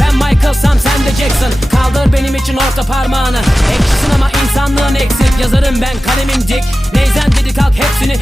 Ben Michael'sam sen de Jackson. Kaldır benim için orta parmağını. Ekşisin ama insanlığın eksik. Yazarım ben kalemim dik. Neyzen dedi kalk hepsini.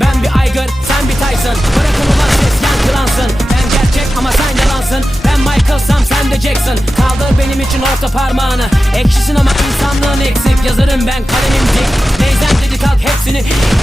Ben bir aygır sen bir Tyson. Bırakın ulan ses yankılansın. Ben gerçek ama sen yalansın. Ben Michael'sam sen de Jackson. Kaldır benim için orta parmağını. Ekşisin ama insanlığın eksik. Yazarım ben kalemim dik. Neyzen dedi kalk hepsini.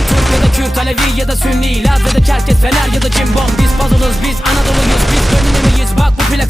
Türk ya da Kürt, Alevi ya da Sünni. Laz ya da Çerkez, Fener ya da Cimbom. Biz puzzle'ız, biz Anadolu'yuz, biz gönüllüyüz Bak bu Ermenirum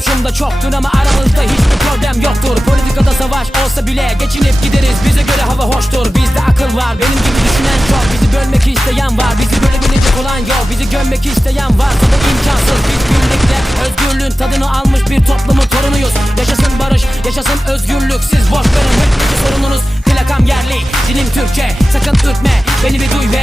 komşumda çoktur ama aramızda hiçbir problem yoktur. Politikada savaş olsa bile geçinip gideriz. Bize göre hava hoştur, bizde akıl var. Benim gibi düşünen çok, bizi bölmek isteyen var. Bizi bölebilecek olan yok, bizi gömmek isteyen var Tabi imkansız, biz birlikte özgürlüğün tadını almış bir toplumun torunuyuz Yaşasın barış, yaşasın özgürlük. Siz boş verin, hep sorununuz. Plakam yerli, dilim Türkçe. Sakın ürkme, beni bir duy ve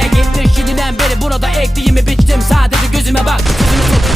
77'den beri burada ektiğimi biçtim. Sadece gözüme bak, sözünü tut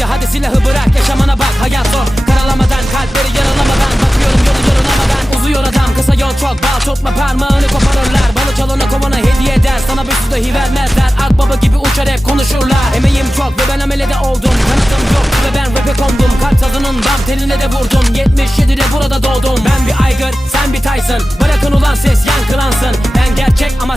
Ya hadi silahı bırak. Yaşamana bak, hayat zor. Karalamadan, kalpleri yaralamadan. Bakıyorum yolu yorulamadan. Uzuyor adam, kısa yol çok Bal. Tutma parmağını koparırlar. Balı çalana kovana hediye eder. Sana bir su dahi vermezler. Akbaba gibi uçar hep konuşurlar. Emeğim çok ve ben amelede oldum. Kanıtım yok ve ben rap'e kondum. Kalp sazının bam teline de vurdum. 77'de burada doğdum. Ben bir aygır, sen bir Tyson. Bırakın ulan ses yankılansın. Ben gerçek ama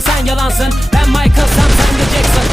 sen yalansın. Ben Michael'sam sen de Jackson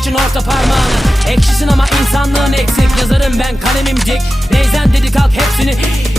için orta parmağını. Ekşisin ama insanlığın eksik. Yazarım ben kalemim dik Neyzen dedi kalk hepsini.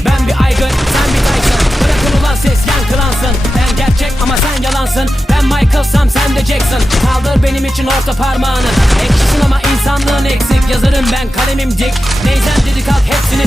Ben bir aygır, sen bir Tyson. Bırakın ulan ses yankılansın. Ben gerçek ama sen yalansın. Ben Michael'sam sen de Jackson. Kaldır benim için orta parmağını. Ekşisin ama insanlığın eksik. Yazarım ben kalemim dik Neyzen dedi kalk hepsini.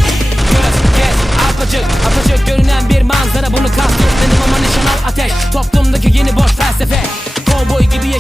Göz, gez, apacık Apacık. Görünen bir manzara bunu kastetmedim ama nişan al ateş. Toplumdaki yeni boş felsefe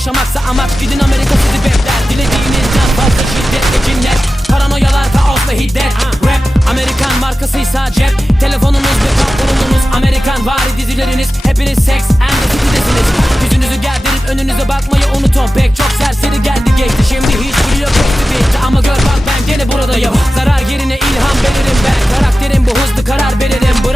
yaşamaksa amaç Gidin Amerika sizi bekler. Dilediğinizden fazla şiddet cinnet. Paranoyalar kaos ve hiddet. Rap Amerikan markasıysa cep. Telefonunuz ve patronunuz Amerikan vari dizileriniz. Hepiniz seks and the city'desiniz Yüzünüzü gerdirip önünüze bakmayı unutun Pek çok serseri geldi geçti. Şimdi hiçbiri yok hepsi bitti. Ama gör bak ben gene buradayım. Zarar yerine ilham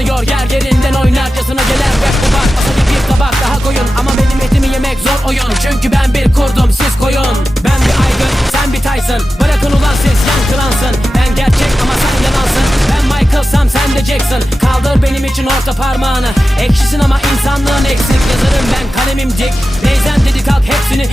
ezmez sanıyor Yer yerinden oynarcasına gelen rap bu bak. Hadi bir tabak daha koyun Ama benim etimi yemek zor oyun. Çünkü ben bir kurdum siz koyun. Ben bir aygın sen bir Tyson. Bırakın ulan ses yankılansın Ben gerçek ama sen yalansın. Ben Michael'sam sen de Jackson. Kaldır benim için orta parmağını. Ekşisin ama insanlığın eksik. Yazarım ben kalemim dik. Neyzen dedi kalk hepsini.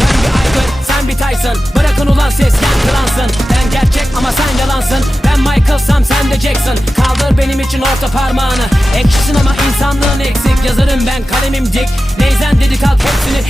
Ben bir aygır sen bir Tyson. Bırakın ulan ses yankılansın Ben gerçek ama sen yalansın. Ben Michael'sam sen de Jackson. Kaldır benim için orta parmağını. Ekşisin ama insanlığın eksik. Yazarım ben kalemim dik. Neyzen dedi kalk hepsini.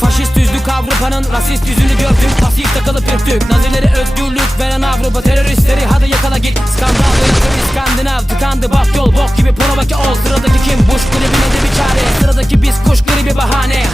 Faşist düzlük Avrupa'nın rasist yüzünü gördük Pasif takılıp ürktük. Nazilere özgürlük veren Avrupa Teröristleri. Hadi yakala git. Skandal yaratır İskandinav tıkandı. Bak yol bok gibi Provaki ol. Sıradaki kim? Buş gribine de bir çare. Sıradaki biz kuş gribi bahane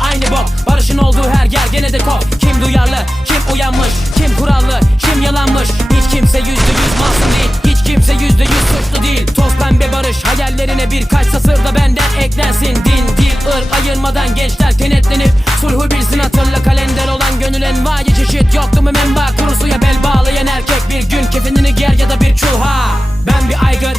aynı bok Barışın olduğu her yer gene de kop Kim duyarlı kim uyanmış Kim kurallı kim yalanmış? Hiç kimse yüzde yüz masum değil Hiç kimse yüzde yüz suçlu değil. Toz pembe barış hayallerine birkaç satır da benden eklensin. Din dil ırk ayırmadan gençler kenetlenip Sulhu bilsin hatırla kalender olan gönül envai çeşit Yoktu mu menba kurusuya bel bağlayan erkek Bir gün kefenini giyer ya da bir çulha Ben bir aygır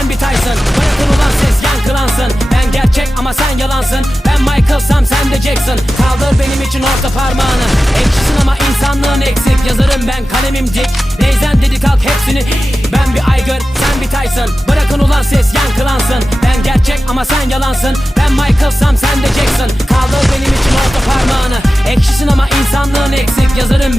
sen bir Tyson. Bırakın ulan ses yankılansın. Ben gerçek ama sen yalansın. Ben Michael'sam sen de Jackson. Kaldır benim için orta parmağını. Ekşisin ama insanlığın eksik. Yazarım ben kalemim dik. Neyzen dedi kalk hepsini. Ben bir aygır sen bir Tyson. Bırakın ulan ses yankılansın. Ben gerçek ama sen yalansın. Ben Michael'sam sen de Jackson. Kaldır benim için orta parmağını. Ekşisin ama insanlığın eksik. Yazarım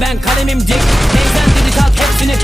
ben kalemim dik. Neyzen dedi kalk hepsini